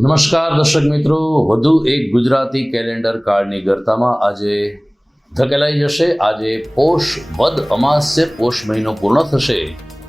નમસ્કાર દર્શક મિત્રો, વધુ એક ગુજરાતી કેલેન્ડર કાળની ગરતામાં આજે ધકેલાઈ જશે. આજે પોષ વદ અમાસ્ય પોષ મહિનો પૂર્ણ થશે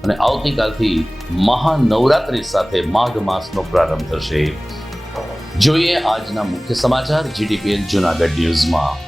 અને આવતીકાલથી મહાનવરાત્રિ સાથે માઘ માસનો પ્રારંભ થશે. જોઈએ આજના મુખ્ય સમાચાર જીડીપીએલ જુનાગઢ ન્યૂઝમાં.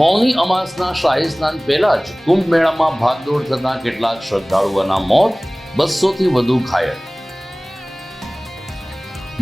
મૌની અમાસના શાહી સ્નાન પહેલા જ કુંભ મેળામાં ભાગદોડ થતા કેટલાક શ્રદ્ધાળુઓના મોત, બસોથી વધુ ઘાયલ.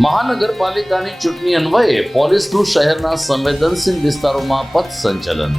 મહાનગરપાલિકાની ચૂંટણી અન્વયે પોલીસનું શહેરના સંવેદનશીલ વિસ્તારોમાં પથ સંચલન,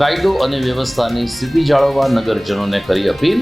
કાયદો અને વ્યવસ્થાની સ્થિતિ જાળવવા નગરજનોને કરી અપીલ.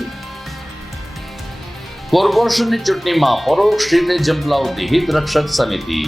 કોર્પોરેશનની ચૂંટણીમાં પરોક્ષ રીતે ઝંપલાવતી હિત રક્ષક સમિતિ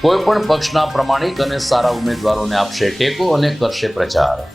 કોઈપણ પક્ષના પ્રમાણિક અને સારા ઉમેદવારોને આપશે ટેકો અને કરશે પ્રચાર.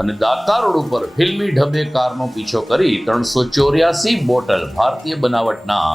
અને દાતા રોડ ઉપર ફિલ્મી ઢબે કારનો પીછો કરી ત્રણસો ચોર્યાસી બોટલ ભારતીય બનાવટના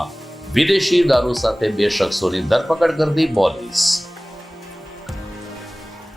વિદેશી દારૂ સાથે બે શખ્સોની ધરપકડ કરતી પોલીસ.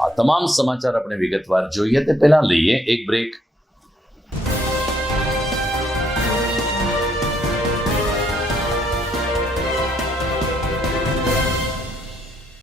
આ તમામ સમાચાર આપણે વિગતવાર જોઈએ તે પહેલા લઈએ એક બ્રેક.